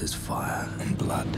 world is fire and blood.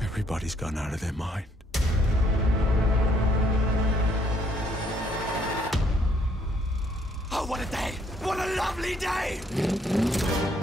Everybody's gone out of their mind. Oh, what a day! What a lovely day!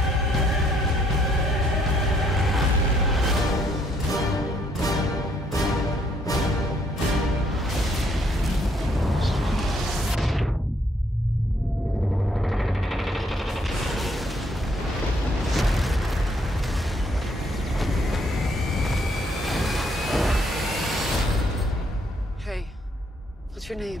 What's your name?